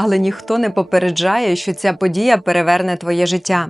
але ніхто не попереджає, що ця подія переверне твоє життя.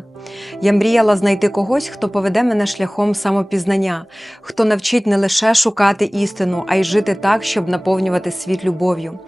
Я мріяла знайти когось, хто поведе мене шляхом самопізнання, хто навчить не лише шукати істину, а й жити так, щоб наповнювати світ любов'ю.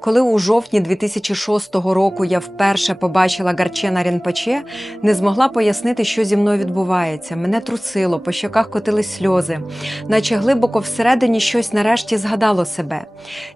Коли у жовтні 2006 року я вперше побачила Гарчена Рінпаче, не змогла пояснити, що зі мною відбувається. Мене трусило, по щоках котились сльози, наче глибоко всередині щось нарешті згадало себе.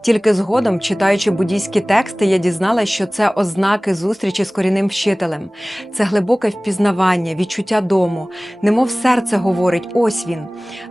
Тільки згодом, читаючи буддійські тексти, я дізналася, що це ознаки зустрічі з корінним вчителем. Це глибоке впізнавання, відчуття дому, немов серце говорить: ось він.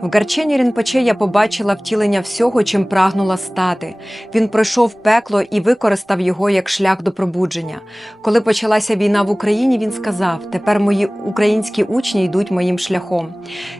В Гарчені Рінпоче я побачила втілення всього, чим прагнула стати. Він пройшов пекло і використав його як шлях до пробудження. Коли почалася війна в Україні, він сказав: тепер мої українські учні йдуть моїм шляхом.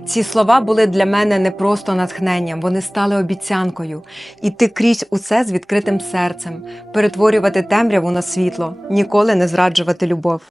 Ці слова були для мене не просто натхненням, вони стали обіцянкою. Іти крізь усе з відкритим серцем, перетворювати темряву на світло, ніколи не зраджувати любов.